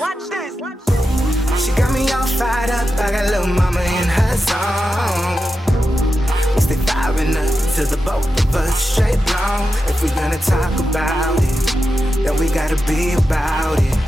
Watch this. She got me all fired up. I got little mama in her zone. We stay firing up to the both of us straight long. If we're gonna talk about it, then we gotta be about it.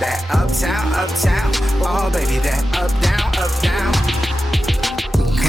That uptown, uptown, oh baby, that up down.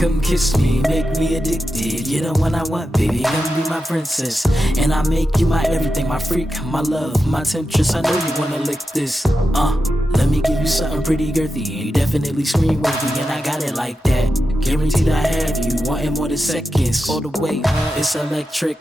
Come kiss me, make me addicted. You know what I want, baby. Come be my princess. And I make you my everything, my freak, my love, my temptress. I know you wanna lick this. Uh, let me give you something pretty girthy. You definitely scream worthy, and I got it like that. Guaranteed I have you, wanting more than seconds. All the way, uh, it's electric.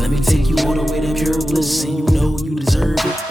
Let me take you all the way to pure bliss, and you know you deserve it.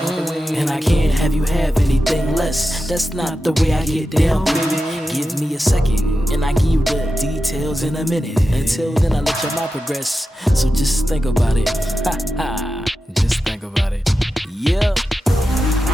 And I can't have you have anything less. That's not the way I get down, baby. Give me a second, and I give you the details in a minute. Until then, I let your mind progress. So just think about it. Ha ha. Just think about it. Yeah.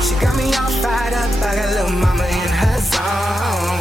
She got me all fired up. I got little mama in her zone.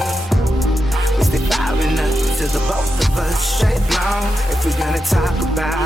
We stay firing up to the both of us straight long. If we're gonna talk about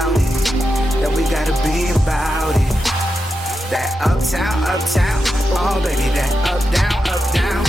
That uptown, uptown, oh baby, that up down, up down.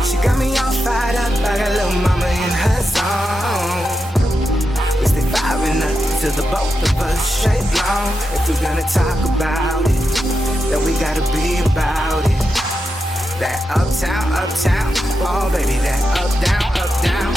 She got me all fired up. I got little mama in her zone. We stay firing up to the both of us straight long. If we're gonna talk about it, then we gotta be about it. That uptown, uptown, oh baby, that up down, up down.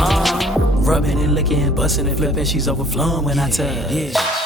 Uh, rubbing and licking, busting and flipping. She's overflowing when I touch. Yeah.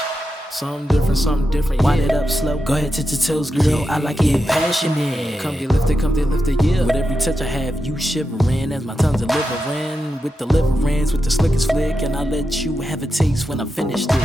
Something different, something different. Wind it up slow. Go ahead, touch your toes, girl. I like it passionate. Come get lifted, come get lifted, yeah. With every touch I have, you shivering as my tongue's delivering. With the deliverance, with the slickest flick, and I let you have a taste when I finished it.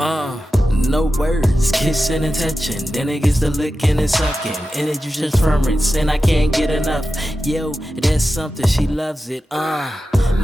Uh. No words, kissing and touching. Then it gets the licking and sucking. Energy transference, and I can't get enough. Yo, that's something, she loves it. Uh,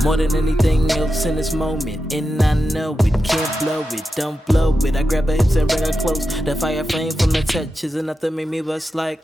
more than anything else in this moment. And I know it, can't blow it, don't blow it. I grab her hips and bring her close. The fire flame from the touch is enough to make me bust like.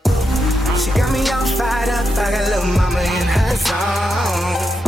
She got me all fired up. I got little mama in her zone.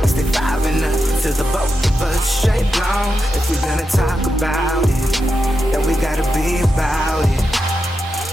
We stay firing up to the both of us straight long. If we're gonna talk about it, then we gotta be about it.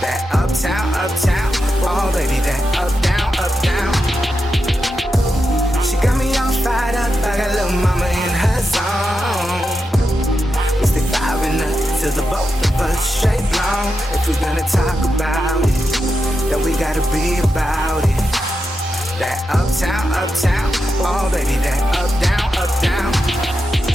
That uptown, uptown, oh baby, that us. Straight